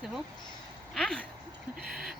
สิบุอะ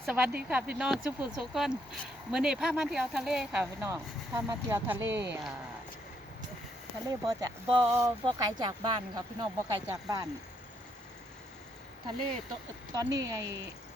สวัสดีค่ะพี่น้องสุภูสุคนเมื่อนี้พามาเที่ยวทะเลค่ะพี่น้องพามาเที่ยวทะเลอ่าทะเลบ่จะบ่บ่ไกลจากบ้านค่ะพี่น้องบ่ไกลจากบ้าน ทะเลตตอนนี้ไอ้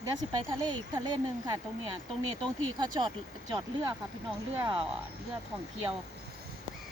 เดี๋ยวสิไปทะเลอีกทะเลหนึ่งค่ะ ตรงเนี้ยตรงนี้ตรงที่เขาจอดจอดเรือค่ะพี่น้องเรือเรือท่องเที่ยว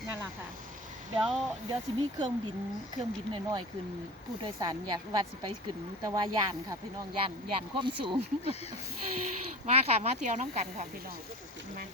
นั่นแหละค่ะ เดี๋ยวเดี๋ยวสิมีเครื่องบินเครื่องบินน้อยๆขึ้นผู้โดยสารอยากวัดสิไปขึ้นแต่ว่าย่านค่ะพี่น้องย่านย่านความสูง มาค่ะมาเที่ยวน้ำกันค่ะพี่น้องมา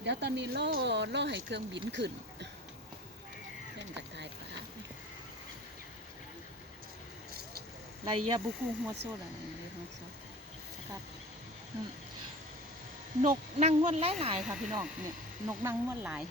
เดี๋ยวตอนนี้ล่อล่อให้เครื่องบินขึ้นเล่นตะกายปลาไรยาบุกุหัวโซ่ละนี่หัวโซ่ครับนกนั่งวนหลายๆค่ะพี่น้องเนี่ยนกนั่งงวนหลาย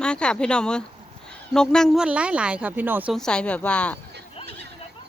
มาค่ะพี่น้องมือนกนั่งนวดหลายหลายๆค่ะ พี่น้องสงสัยแบบว่า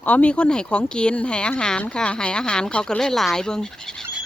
อ๋อมีคนให้ของกินให้อาหารค่ะให้อาหารเขาก็เลยหลายเบิง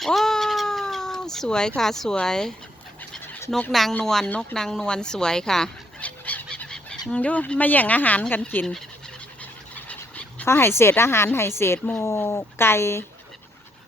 ว้าสวยค่ะสวย นกนางนวลนกนางนวลสวยค่ะดูมาแย่งอาหารกันกิน เขาให้เศษอาหารให้เศษหมูไก่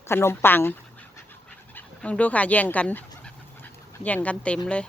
ขนมปังลองดูค่ะแย่งกัน แย่งกันเต็มเลย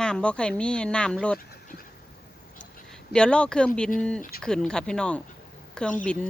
น้ำบ่ใครมีน้ำลด เดี๋ยวรอเครื่องบินขึ้นค่ะพี่น้อง เครื่องบิน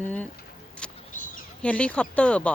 เฮลิคอปเตอร์บ่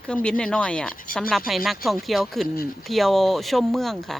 เครื่องบินน้อยๆอะสำหรับให้นักท่องเที่ยวขึ้น เที่ยวชมเมืองค่ะ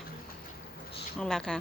นั่นแหละค่ะ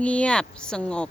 เงียบสงบ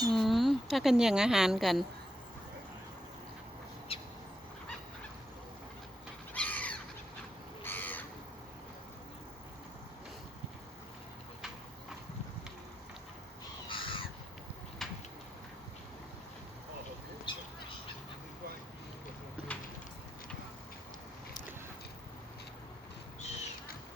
อืมถ้ากันแย่างอาหารกัน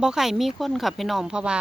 บ่ไข่มีคนค่ะพี่น้องเพราะว่า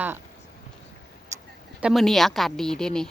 แต่มื้อนี้อากาศดีเด้นี่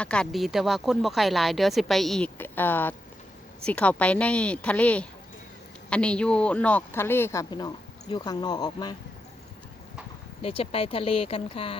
อากาศดีแต่ว่าคนบ่ไข่หลาย เดี๋ยวสิไปอีกเอ่อสิเข้าไปในทะเล อันนี้อยู่นอกทะเลค่ะพี่น้องอยู่ข้างนอกออกมา เดี๋ยวจะไปทะเลกันค่ะ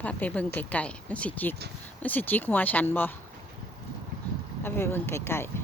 พาไปเบิ่งไก่ๆมันสิจิก มันสิจิกหัวฉันบ่ถ้าไปเบิ่งไก่ๆ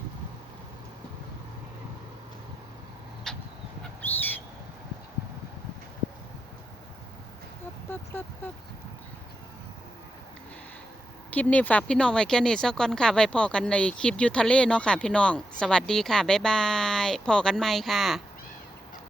คลิปนี้ฝากพี่น้องไว้แค่นี้สักก่อนค่ะ ไว้พอกันในคลิปยูทะเลเนาะค่ะ พี่น้อง สวัสดีค่ะ บ๊ายบาย พอกันไหมค่ะ